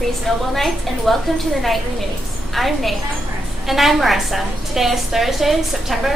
Freeze Noble Knights, and welcome to the Nightly News. I'm Nate. And I'm Marissa. Today is Thursday, September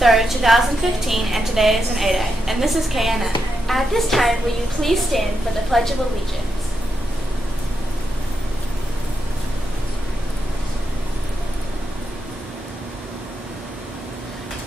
3rd, 2015, and today is an A-Day. And this is KNN. At this time, will you please stand for the Pledge of Allegiance?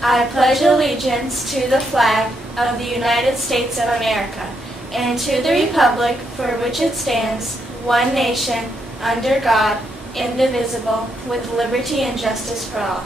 I pledge allegiance to the flag of the United States of America and to the republic for which it stands, one nation, under God, indivisible, with liberty and justice for all.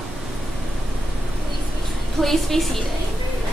Please be seated.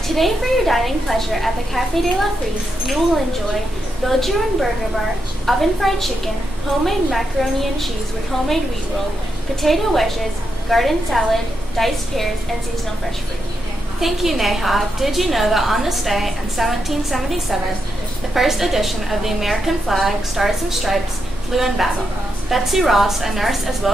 Today for your dining pleasure at the Cafe de la Frise, you will enjoy Belgian burger bar, oven fried chicken, homemade macaroni and cheese with homemade wheat roll, potato wedges, garden salad, diced pears, and seasonal fresh fruit. Thank you, Neha. Did you know that on this day in 1777, the first edition of the American flag, Stars and Stripes, flew in battle? Betsy Ross, a nurse as well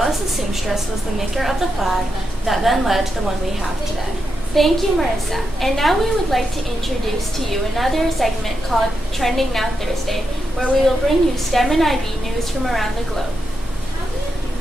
as a seamstress, was the maker of the flag that then led to the one we have today. Thank you, Marissa. And now we would like to introduce to you another segment called Trending Now Thursday, where we will bring you STEM and IB news from around the globe.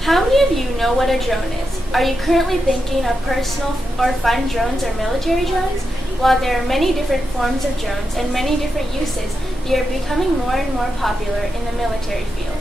How many of you know what a drone is? Are you currently thinking of personal or fun drones or military drones? While there are many different forms of drones and many different uses, they are becoming more and more popular in the military field.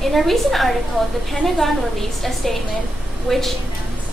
In a recent article, the Pentagon released a statement which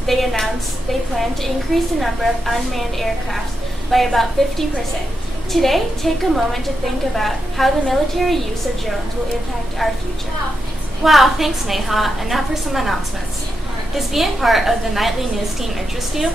they announced they plan to increase the number of unmanned aircraft by about 50%. Today, take a moment to think about how the military use of drones will impact our future. Wow, thanks Neha. And now for some announcements. Does being part of the nightly news team interest you?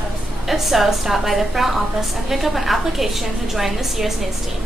If so, stop by the front office and pick up an application to join this year's news team.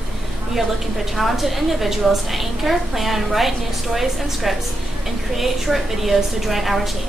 We are looking for talented individuals to anchor, plan, write news stories and scripts, and create short videos to join our team.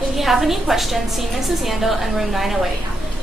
If you have any questions, see Mrs. Yandel in room 908.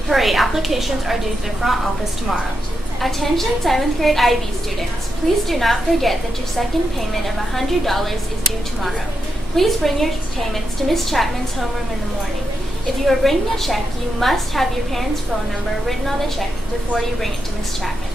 Hurry, applications are due to the front office tomorrow. Attention 7th grade IB students, please do not forget that your second payment of $100 is due tomorrow. Please bring your payments to Miss Chapman's homeroom in the morning. If you are bringing a check, you must have your parents' phone number written on the check before you bring it to Miss Chapman.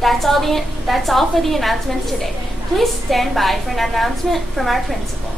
That's all, the, that's all for the announcements today. Please stand by for an announcement from our principal.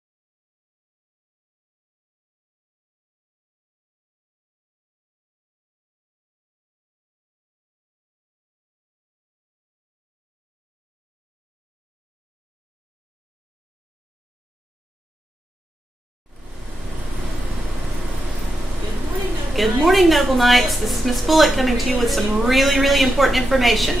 Good morning, Noble Knights. This is Miss Bullock coming to you with some really, really important information.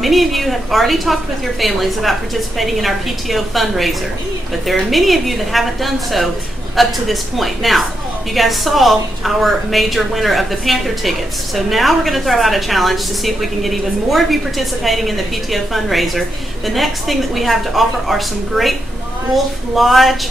Many of you have already talked with your families about participating in our PTO fundraiser, but there are many of you that haven't done so up to this point. Now, you guys saw our major winner of the Panther tickets, so now we're going to throw out a challenge to see if we can get even more of you participating in the PTO fundraiser. The next thing that we have to offer are some great Wolf Lodge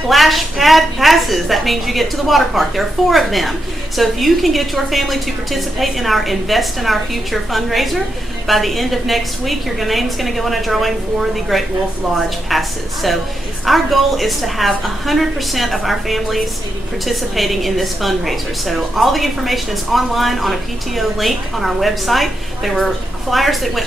splash pad passes. That means you get to the water park. There are four of them. So if you can get your family to participate in our Invest in Our Future fundraiser, by the end of next week, your name's going to go in a drawing for the Great Wolf Lodge passes. So our goal is to have 100% of our families participating in this fundraiser. So all the information is online on a PTO link on our website. There were flyers that went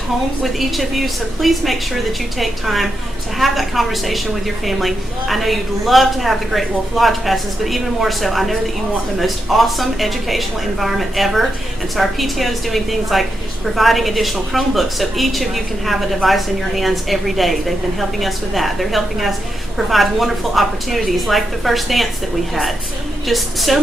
home with each of you, so please make sure that you take time to have that conversation with your family. I know you'd love to have the Great Wolf Lodge passes, but even more so, I know that you want the most awesome educational environment ever, and so our PTO is doing things like providing additional Chromebooks so each of you can have a device in your hands every day. They've been helping us with that. They're helping us provide wonderful opportunities like the first dance that we had. Just so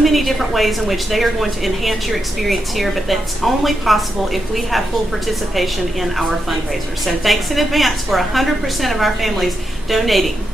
many different ways in which they are going to enhance your experience here, but that's only possible if we have full participation in our fundraiser. So thanks in advance for 100% of our families donating.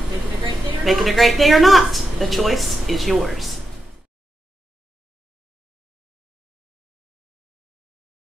Make it a great day or not. The choice is yours.